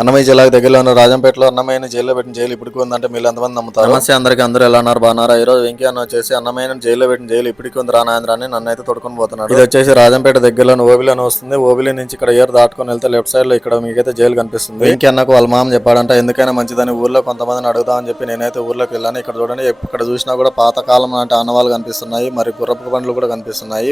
అన్నమయ్య జిల్లాకు దగ్గరలో ఉన్న రాజంపేటలో అన్నమయ్యని జైల్లో పెట్టిన జైలు ఇప్పటికి ఉందంటే మీరు ఎంతమంది నమ్ముతారు? నమస్తే అందరికీ అందరూ ఎలా ఉన్నారు? బాగున్నారా? ఈ రోజు వెంకీ అన్న వచ్చేసి అన్నమయ్యని జైల్లో పెట్టిన జైలు ఇప్పటికి ఉంది. రానాయంద్ర అని నన్ను అయితే తొడుకొని పోతున్నాడు. ఇది వచ్చేసి రాజంపేట దగ్గరలో ఓబిలి అని వస్తుంది. ఓబిలి నుంచి ఇక్కడ ఏర్ దాటుకొని వెళ్తే లెఫ్ట్ సైడ్లో ఇక్కడ మీకైతే జైలు కనిపిస్తుంది. వెంకీ అన్నకు వాళ్ళ మామ చెప్పాడంట ఎందుకైనా మంచిదని ఊర్లో కొంతమందిని అడుగుదామని చెప్పి నేనైతే ఊర్లోకి వెళ్ళాను. ఇక్కడ చూడండి ఇక్కడ చూసినా కూడా పాతకాలం నాటి ఆనవాళ్ళు కనిపిస్తున్నాయి. మరి గుర్రపు బండ్లు కూడా కనిపిస్తున్నాయి.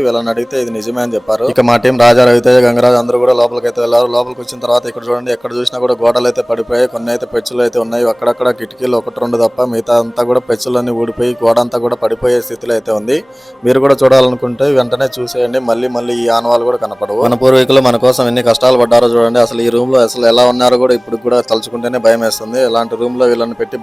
వీళ్ళని అడిగితే ఇది నిజమే అని చెప్పారు. ఇక మా టీం రాజా రవితేజ గంగరాజు అందరూ కూడా లోపలికి అయితే వెళ్ళారు. లోపలికి వచ్చిన తర్వాత ఇక్కడ చూడండి ఎక్కడ చూసినా కూడా గోడలు అయితే పడిపోయాయి కొన్ని అయితే పెచ్చులు అయితే ఉన్నాయి. అక్కడక్కడ కిటికీలు ఒకటి రెండు తప్ప మిగతా అంతా కూడా పెచ్చులన్నీ ఊడిపోయి గోడ అంతా కూడా పడిపోయే స్థితిలో అయితే ఉంది. మీరు కూడా చూడాలనుకుంటే వెంటనే చూసేయండి. మళ్ళీ మళ్ళీ ఈ ఆనవాళ్ళు కూడా కనపడవు. మన పూర్వీకులు మన కోసం ఎన్ని కష్టాలు పడ్డారో చూడండి. అసలు ఈ రూమ్లో అసలు ఎలా ఉన్నారో కూడా ఇప్పుడు కూడా తలుచుకుంటేనే భయం వేస్తుంది. ఇలాంటి రూమ్లో వీళ్ళని పెట్టి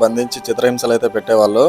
బంధించి చిత్రహింసలు అయితే పెట్టేవాళ్ళు.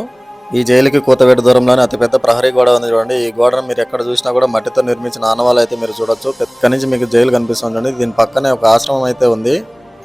ఈ జైలుకి కూతవేటు దూరంలోనే అతిపెద్ద ప్రహరీ గోడ ఉంది చూడండి. ఈ గోడను మీరు ఎక్కడ చూసినా కూడా మట్టితో నిర్మించిన ఆనవాళ్ళు అయితే మీరు చూడొచ్చు. కనీసం మీకు జైలు కనిపిస్తుంది చూడండి. దీని పక్కనే ఒక ఆశ్రమం అయితే ఉంది.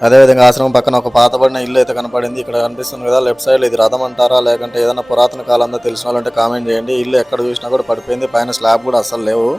అదేవిధంగా ఆశ్రమం పక్కన ఒక పాతబడిన ఇల్లు అయితే కనపడింది. ఇక్కడ కనిపిస్తుంది కదా లెఫ్ట్ సైడ్ ఇది రథం అంటారా లేకుంటే ఏదైనా పురాతన కాలంలో తెలిసిన వాళ్ళంటే కామెంట్ చేయండి. ఇల్లు ఎక్కడ చూసినా కూడా పడిపోయింది పైన స్లాబ్ కూడా అస్సలు లేవు.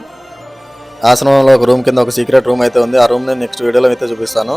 ఆశ్రమంలో ఒక రూమ్ కింద ఒక సీక్రెట్ రూమ్ అయితే ఉంది. ఆ రూమ్ నేను నెక్స్ట్ వీడియోలో అయితే చూపిస్తాను.